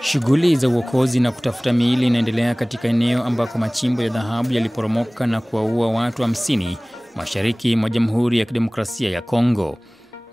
Shughuli za uokozi na kutafuta miili inaendelea katika eneo ambako machimbo ya dhahabu yaliporomoka na kuwaua watu hamsini mashariki mwa Jamhuri ya Kidemokrasia ya Kongo.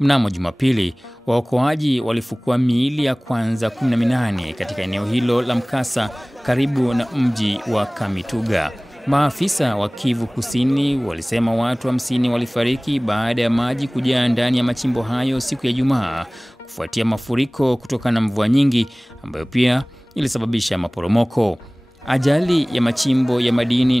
Mnamo Jumapili, waokoaji walifukua miili ya kwanza 18 katika eneo hilo la mkasa karibu na mji wa Kamituga. Maafisa wa Kivu Kusini walisema watu 50 walifariki baada ya maji kujaa ndani ya machimbo hayo siku ya Ijumaa kufuatia mafuriko kutokana na mvua nyingi ambayo pia ilisababisha maporomoko. Ajali ya machimbo ya madini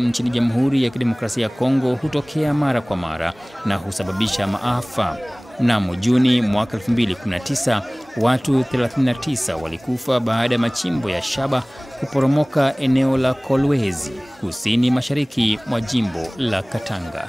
nchini Jamhuri ya Kidemokrasia ya Kongo hutokea mara kwa mara na husababisha maafa. Mnamo Juni mwaka 2019 watu 39 walikufa baada ya machimbo ya shaba kuporomoka eneo la Kolwezi kusini mashariki mwa jimbo la Katanga.